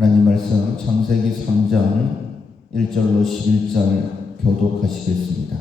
하나님 말씀 창세기 3장 1절로 11절 교독하시겠습니다.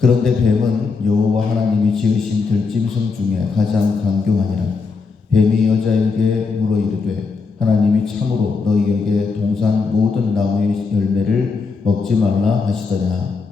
그런데 뱀은 여호와 하나님이 지으신 들짐승 중에 가장 강교하니라. 뱀이 여자에게 물어 이르되 하나님이 참으로 너희에게 동산 모든 나무의 열매를 먹지 말라 하시더냐.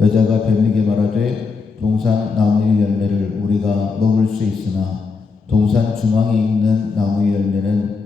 여자가 뱀에게 말하되 동산 나무의 열매를 우리가 먹을 수 있으나 동산 중앙에 있는 나무의 열매는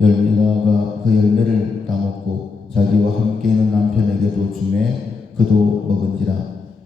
열매가 그 열매를 따먹고 자기와 함께 있는 남편에게도 주매 그도 먹은지라.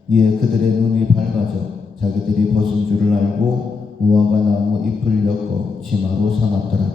이에 그들의 눈이 밝아져 자기들이 벗은 줄을 알고 무화과 나무 잎을 엮어 치마로 삼았더라.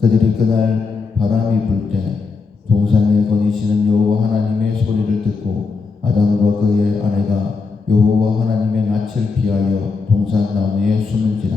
그들이 그날 바람이 불 때 동산에 거니시는 여호와 하나님의 소리를 듣고 아담과 그의 아내가 여호와 하나님의 낯을 피하여 동산 나무에 숨은지라.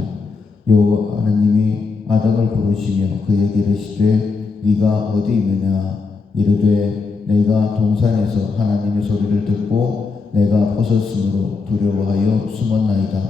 여호와 하나님이 아담을 부르시며 그에게 이르시되 네가 어디 있느냐? 이르되 내가 동산에서 하나님의 소리를 듣고 내가 벗었으므로 두려워하여 숨었나이다.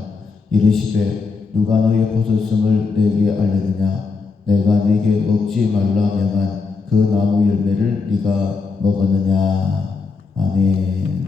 이르시되 누가 너의 벗었음을 내게 알려느냐? 내가 네게 먹지 말라 명한 그 나무 열매를 네가 먹었느냐? 아멘.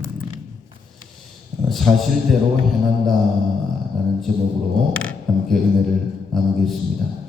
어, 사실대로 행한다라는 제목으로 함께 은혜를 나누겠습니다.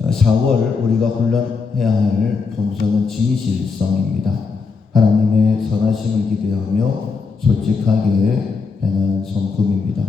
4월 우리가 훈련해야 할 본성은 진실성입니다. 하나님의 선하심을 기대하며 솔직하게 행하는 성품입니다.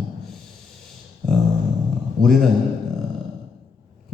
어, 우리는 어,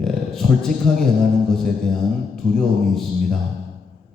예, 솔직하게 행하는 것에 대한 두려움이 있습니다.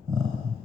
어,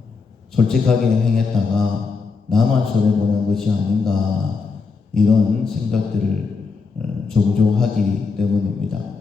솔직하게 행했다가 나만 손해보는 것이 아닌가 이런 생각들을 어, 종종 하기 때문입니다.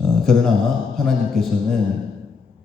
어, 그러나 하나님께서는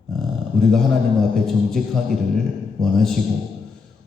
어, 우리가 하나님 앞에 정직하기를 원하시고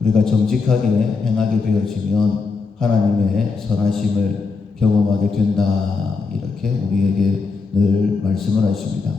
우리가 정직하게 행하게 되어지면 하나님의 선하심을 경험하게 된다 이렇게 우리에게 늘 말씀을 하십니다.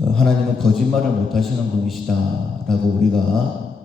어, 하나님은 거짓말을 못하시는 분이시다 라고 우리가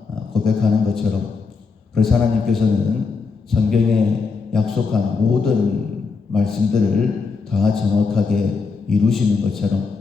어, 고백하는 것처럼 그래서 하나님께서는 성경에 약속한 모든 말씀들을 다 정확하게 이루시는 것처럼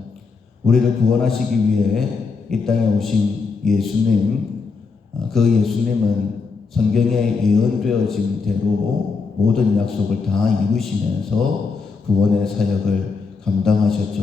우리를 구원하시기 위해 이 땅에 오신 예수님 어, 그 예수님은 성경에 예언되어진 대로 모든 약속을 다 이루시면서 구원의 사역을 감당하셨죠.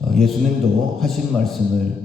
어, 예수님도 하신 말씀을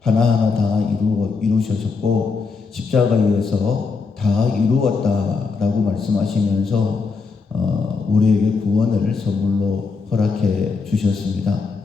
하나하나 다 이루, 이루셨고 십자가에서 다 이루었다라고 말씀하시면서 어, 우리에게 구원을 선물로 허락해 주셨습니다.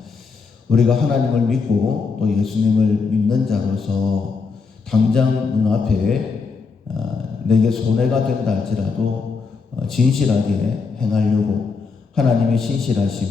우리가 하나님을 믿고 또 예수님을 믿는 자로서 당장 눈앞에 어, 내게 손해가 된다 할지라도 어, 진실하게 행하려고 하나님의 신실하심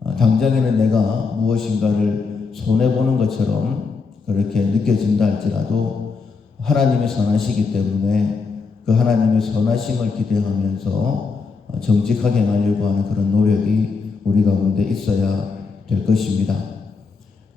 어, 당장에는 내가 무엇인가를 손해보는 것처럼 그렇게 느껴진다 할지라도 하나님의 선하시기 때문에 그 하나님의 선하심을 기대하면서 어, 정직하게 행하려고 하는 그런 노력이 우리 가운데 있어야 될 것입니다.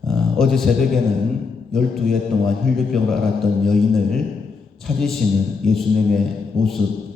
어, 어제 새벽에는 12해 동안 혈류병으로 앓았던 여인을 찾으시는 예수님의 모습,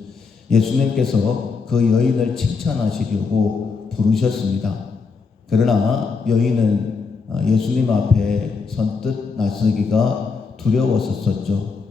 예수님께서 그 여인을 칭찬하시려고 부르셨습니다. 그러나 여인은 어, 예수님 앞에 선뜻 나서기가 두려웠었죠.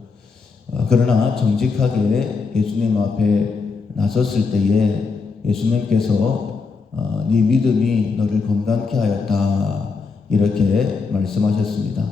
어, 그러나 정직하게 예수님 앞에 나섰을 때에 예수님께서 어, 네 믿음이 너를 건강케 하였다 이렇게 말씀하셨습니다.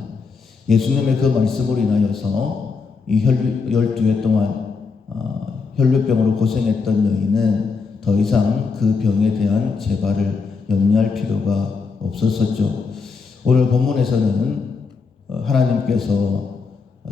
예수님의 그 말씀으로 인하여서 이 혈류, 12회 동안 어, 혈류병으로 고생했던 여인은 더 이상 그 병에 대한 재발을 염려할 필요가 없었었죠. 오늘 본문에서는 어, 하나님께서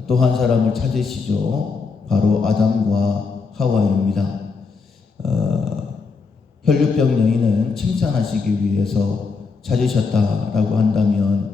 또 한 사람을 찾으시죠. 바로 아담과 하와입니다. 어, 혈류병 여인은 칭찬하시기 위해서 찾으셨다라고 한다면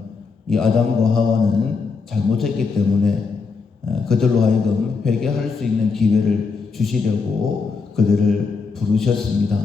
이 아담과 하와는 잘못했기 때문에 어, 그들로 하여금 회개할 수 있는 기회를 주시려고 그들을 부르셨습니다.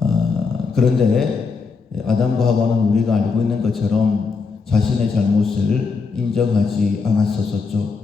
아, 그런데 아담과 하와는 우리가 알고 있는 것처럼 자신의 잘못을 인정하지 않았었죠.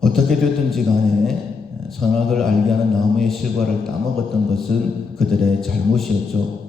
어떻게 됐든지 간에 선악을 알게 하는 나무의 실과를 따먹었던 것은 그들의 잘못이었죠.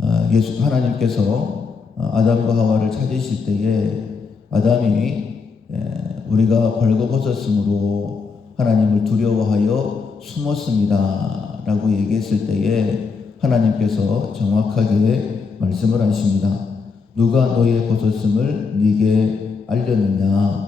아, 예수 하나님께서 아담과 하와를 찾으실 때에 아담이 예, 우리가 벌거벗었으므로 하나님을 두려워하여 숨었습니다. 라고 얘기했을 때에 하나님께서 정확하게 말씀을 하십니다. 누가 너의 벗었음을 네게 알렸느냐?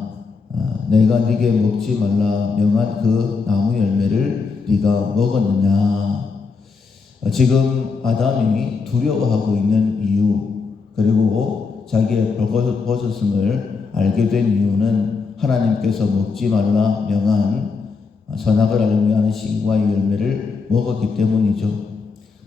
아, 내가 네게 먹지 말라 명한 그 나무 열매를 네가 먹었느냐? 아, 지금 아담이 두려워하고 있는 이유 그리고 자기의 벌거벗었음을 알게 된 이유는 하나님께서 먹지 말라 명한 선악을 알게 하는 신과의 열매를 먹었기 때문이죠.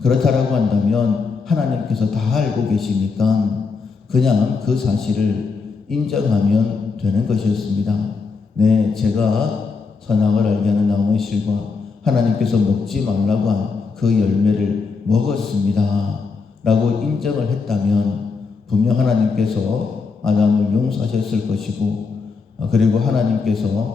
그렇다라고 한다면 하나님께서 다 알고 계시니까 그냥 그 사실을 인정하면 되는 것이었습니다. 네, 제가 선악을 알게 하는 나무의 실과 하나님께서 먹지 말라고 한 그 열매를 먹었습니다. 라고 인정을 했다면 분명 하나님께서 아담을 용서하셨을 것이고 어, 그리고 하나님께서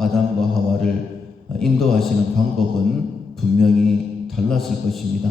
아담과 하와를 인도하시는 방법은 분명히 달랐을 것입니다.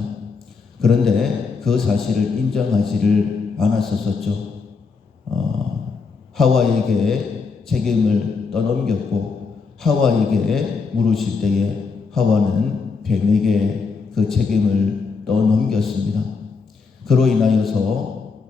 그런데 그 사실을 인정하지를 않았었죠. 어, 하와에게 책임을 떠넘겼고 하와에게 물으실 때에 하와는 뱀에게 그 책임을 떠넘겼습니다. 그로 인하여서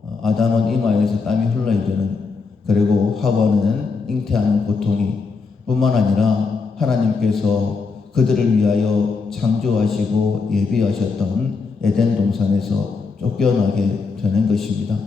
어, 아담은 이마에서 땀이 흘러야 되는 그리고 하와는 잉태하는 고통이 뿐만 아니라 하나님께서 그들을 위하여 창조하시고 예비하셨던 에덴 동산에서 쫓겨나게 되는 것입니다.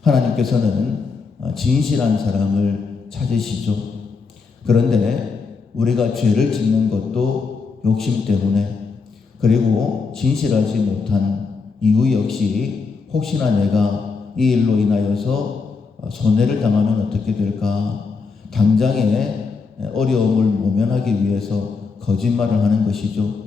하나님께서는 어, 진실한 사람을 찾으시죠. 그런데 우리가 죄를 짓는 것도 욕심 때문에 그리고 진실하지 못한 이유 역시 혹시나 내가 이 일로 인하여서 어, 손해를 당하면 어떻게 될까? 당장의 어려움을 모면하기 위해서 거짓말을 하는 것이죠.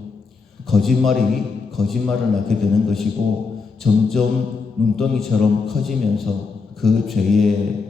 거짓말이 거짓말을 낳게 되는 것이고 점점 눈덩이처럼 커지면서 그 죄에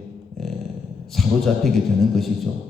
사로잡히게 되는 것이죠.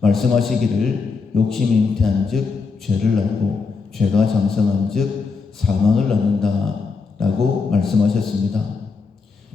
말씀하시기를 욕심이 잉태한 즉 죄를 낳고 죄가 장성한 즉 사망을 낳는다 라고 말씀하셨습니다.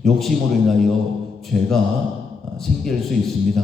욕심으로 인하여 죄가 생길 수 있습니다.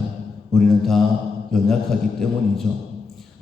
우리는 다 연약하기 때문이죠.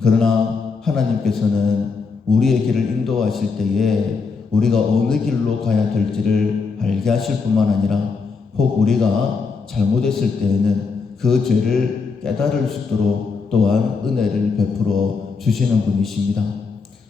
그러나 하나님께서는 우리의 길을 인도하실 때에 우리가 어느 길로 가야 될지를 알게 하실 뿐만 아니라 혹 우리가 잘못했을 때에는 그 죄를 깨달을 수 있도록 또한 은혜를 베풀어 주시는 분이십니다.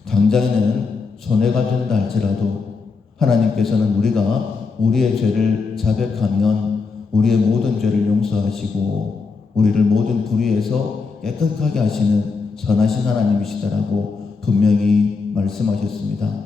당장에는 손해가 된다 할지라도 하나님께서는 우리가 우리의 죄를 자백하면 우리의 모든 죄를 용서하시고 우리를 모든 불의에서 깨끗하게 하시는 선하신 하나님이시다라고 분명히 말씀하셨습니다.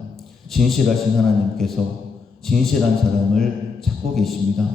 진실하신 하나님께서 진실한 사람을 찾고 계십니다.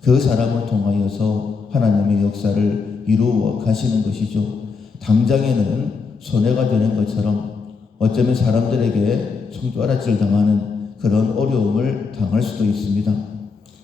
그 사람을 통하여서 하나님의 역사를 이루어 가시는 것이죠. 당장에는 손해가 되는 것처럼 어쩌면 사람들에게 손가락질 당하는 그런 어려움을 당할 수도 있습니다.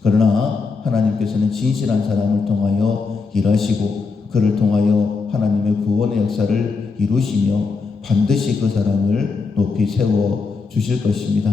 그러나 하나님께서는 진실한 사람을 통하여 일하시고 그를 통하여 하나님의 구원의 역사를 이루시며 반드시 그 사람을 높이 세워 주실 것입니다.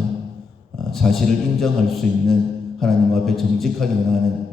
아, 사실을 인정할 수 있는 하나님 앞에 정직하게 나가는 아,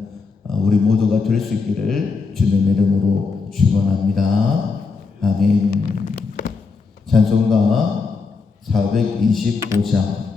우리 모두가 될 수 있기를 주님의 이름으로 축원합니다. 아멘. 찬송가 425장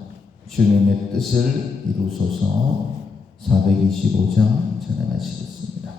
주님의 뜻을 이루소서 425장 찬양하시겠습니다.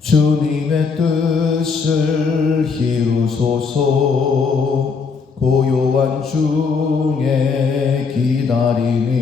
주님의 뜻을 이루소서 고요한 중에 기다리니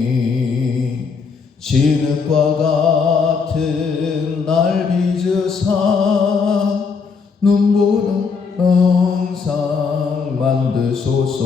진흙과 같은 날 빚으사 눈보다 영상 만드소서.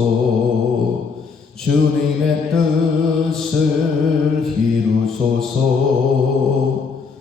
주님의 뜻을 이루소서.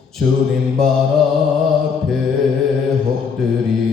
주님 발 앞에 엎드리니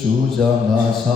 주장하사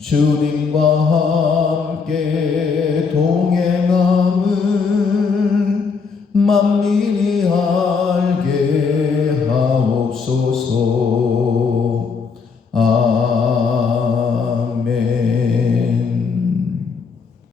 주님과 함께